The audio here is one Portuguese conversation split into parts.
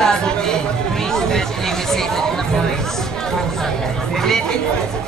dotado de príncipe de receita de campeões.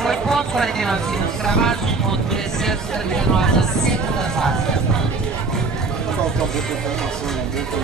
Foi ponto 49 segundos cravados, ponto 339 da segunda fase. Faltou muita informação, né? Muita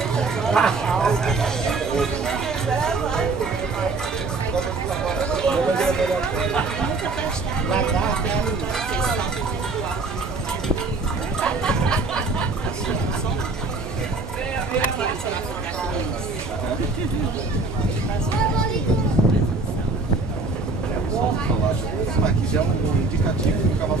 Aqui já é um indicativo do cavalo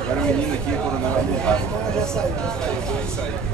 Agora a menina aqui, coronel, já saiu. Já saiu.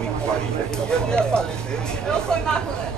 minha minha filha saiu.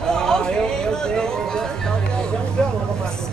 Ah, eu, eu dei, eu dei, eu um violão pra Marcos.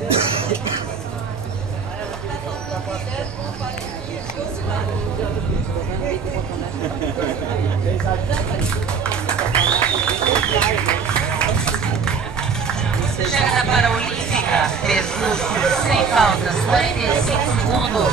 Chegada para a Olímpica, percurso sem faltas, 45 segundos,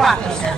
24 centésimos.